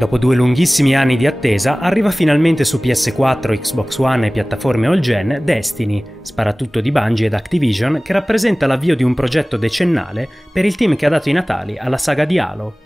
Dopo due lunghissimi anni di attesa, arriva finalmente su PS4, Xbox One e piattaforme all gen Destiny, sparatutto di Bungie ed Activision, che rappresenta l'avvio di un progetto decennale per il team che ha dato i natali alla saga di Halo.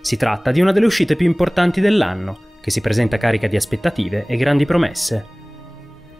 Si tratta di una delle uscite più importanti dell'anno, che si presenta carica di aspettative e grandi promesse.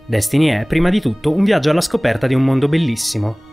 Destiny è, prima di tutto, un viaggio alla scoperta di un mondo bellissimo,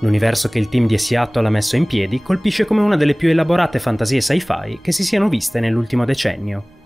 L'universo che il team di Seattle ha messo in piedi colpisce come una delle più elaborate fantasie sci-fi che si siano viste nell'ultimo decennio.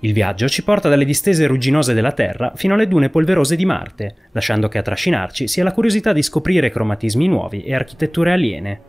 Il viaggio ci porta dalle distese rugginose della Terra fino alle dune polverose di Marte, lasciando che a trascinarci sia la curiosità di scoprire cromatismi nuovi e architetture aliene.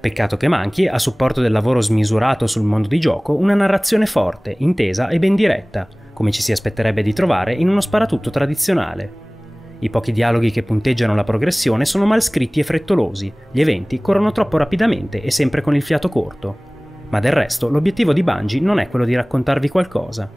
Peccato che manchi, a supporto del lavoro smisurato sul mondo di gioco, una narrazione forte, intesa e ben diretta, come ci si aspetterebbe di trovare in uno sparatutto tradizionale. I pochi dialoghi che punteggiano la progressione sono mal scritti e frettolosi, gli eventi corrono troppo rapidamente e sempre con il fiato corto. Ma del resto l'obiettivo di Bungie non è quello di raccontarvi qualcosa.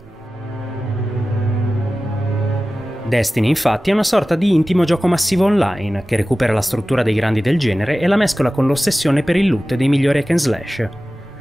Destiny infatti è una sorta di intimo gioco massivo online che recupera la struttura dei grandi del genere e la mescola con l'ossessione per il loot dei migliori hack and slash.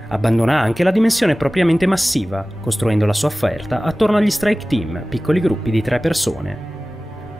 Abbandona anche la dimensione propriamente massiva, costruendo la sua offerta attorno agli strike team, piccoli gruppi di tre persone.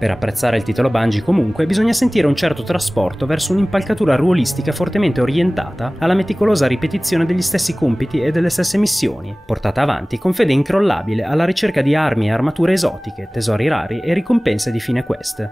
Per apprezzare il titolo Bungie comunque bisogna sentire un certo trasporto verso un'impalcatura ruolistica fortemente orientata alla meticolosa ripetizione degli stessi compiti e delle stesse missioni, portata avanti con fede incrollabile alla ricerca di armi e armature esotiche, tesori rari e ricompense di fine quest.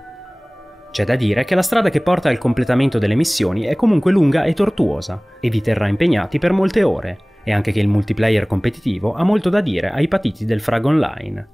C'è da dire che la strada che porta al completamento delle missioni è comunque lunga e tortuosa, e vi terrà impegnati per molte ore, e anche che il multiplayer competitivo ha molto da dire ai patiti del frag online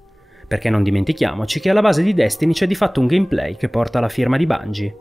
perché non dimentichiamoci che alla base di Destiny c'è di fatto un gameplay che porta la firma di Bungie.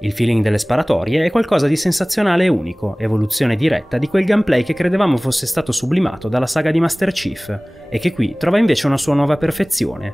Il feeling delle sparatorie è qualcosa di sensazionale e unico, evoluzione diretta di quel gameplay che credevamo fosse stato sublimato dalla saga di Master Chief, e che qui trova invece una sua nuova perfezione.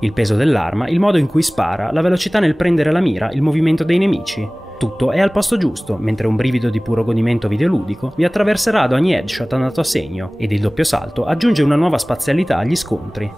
Il peso dell'arma, il modo in cui spara, la velocità nel prendere la mira, il movimento dei nemici. Tutto è al posto giusto, mentre un brivido di puro godimento videoludico vi attraverserà ad ogni headshot andato a segno, ed il doppio salto aggiunge una nuova spazialità agli scontri.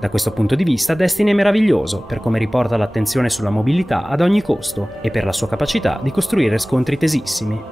Da questo punto di vista Destiny è meraviglioso per come riporta l'attenzione sulla mobilità ad ogni costo e per la sua capacità di costruire scontri tesissimi.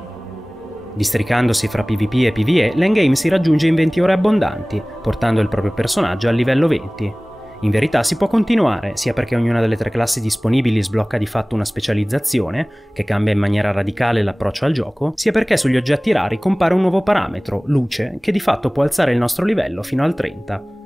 Districandosi fra PvP e PvE, l'endgame si raggiunge in 20 ore abbondanti, portando il proprio personaggio al livello 20. In verità si può continuare, sia perché ognuna delle tre classi disponibili sblocca di fatto una specializzazione, che cambia in maniera radicale l'approccio al gioco, sia perché sugli oggetti rari compare un nuovo parametro, luce, che di fatto può alzare il nostro livello fino al 30.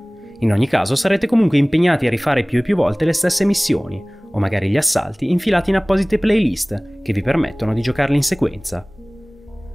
In ogni caso sarete comunque impegnati a rifare più e più volte le stesse missioni, o magari gli assalti infilati in apposite playlist che vi permettono di giocarli in sequenza.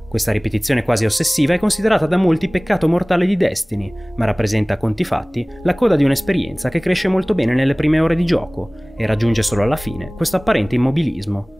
Questa ripetizione quasi ossessiva è considerata da molti peccato mortale di Destiny, ma rappresenta a conti fatti la coda di un'esperienza che cresce molto bene nelle prime ore di gioco e raggiunge solo alla fine questo apparente immobilismo.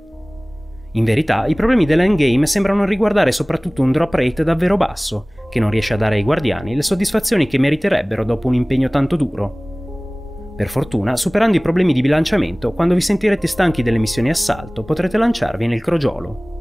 In verità, i problemi dell'endgame sembrano riguardare soprattutto un drop rate davvero basso, che non riesce a dare ai guardiani le soddisfazioni che meriterebbero dopo un impegno tanto duro. Per fortuna, superando i problemi di bilanciamento, quando vi sentirete stanchi delle missioni assalto, potrete lanciarvi nel crogiolo.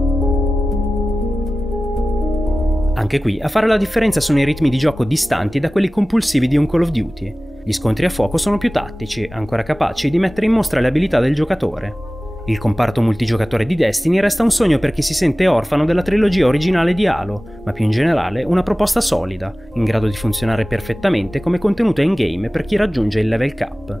Anche qui, a fare la differenza sono i ritmi di gioco distanti da quelli compulsivi di un Call of Duty. Gli scontri a fuoco sono più tattici, ancora capaci di mettere in mostra le abilità del giocatore. Il comparto multigiocatore di Destiny resta un sogno per chi si sente orfano della trilogia originale di Halo, ma più in generale una proposta solida, in grado di funzionare perfettamente come contenuto in-game per chi raggiunge il level cap.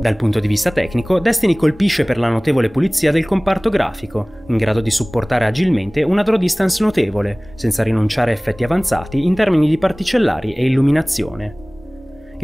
Dal punto di vista tecnico, Destiny colpisce per la notevole pulizia del comparto grafico, in grado di supportare agilmente una draw distance notevole, senza rinunciare a effetti avanzati in termini di particellari e illuminazione.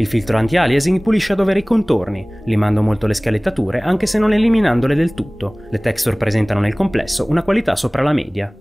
Il filtro anti-aliasing pulisce a dovere i contorni, limando molto le scalettature anche se non eliminandole del tutto. Le texture presentano nel complesso una qualità sopra la media.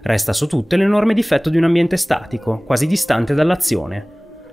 Resta su tutte l'enorme difetto di un ambiente statico, quasi distante dall'azione.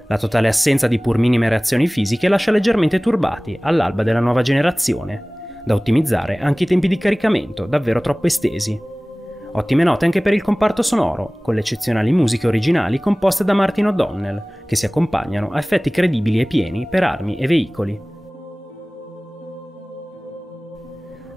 La totale assenza di pur minime reazioni fisiche lascia leggermente turbati, all'alba della nuova generazione. Da ottimizzare anche i tempi di caricamento, davvero troppo estesi. Ottime note anche per il comparto sonoro, con le eccezionali musiche originali composte da Martin O'Donnell, che si accompagnano a effetti credibili e pieni per armi e veicoli.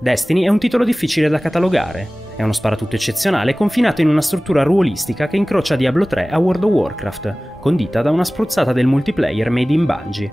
Destiny è un titolo difficile da catalogare, è uno sparatutto eccezionale confinato in una struttura ruolistica che incrocia Diablo 3 a World of Warcraft, condita da una spruzzata del multiplayer made in Bungie.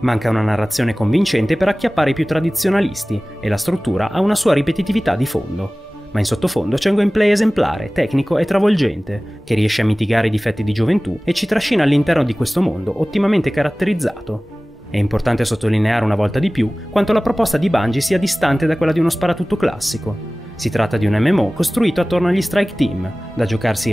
Manca una narrazione convincente per acchiappare i più tradizionalisti e la struttura ha una sua ripetitività di fondo ma in sottofondo c'è un gameplay esemplare, tecnico e travolgente, che riesce a mitigare i difetti di gioventù e ci trascina all'interno di questo mondo ottimamente caratterizzato. È importante sottolineare una volta di più quanto la proposta di Bungie sia distante da quella di uno sparatutto classico. Si tratta di un MMO costruito attorno agli Strike Team, da giocarsi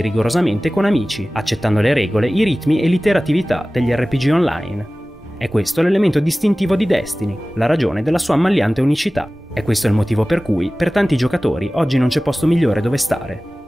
rigorosamente con amici, accettando le regole, i ritmi e l'iterattività degli RPG online. È questo l'elemento distintivo di Destiny, la ragione della sua ammagliante unicità. E questo è il motivo per cui, per tanti giocatori, oggi non c'è posto migliore dove stare.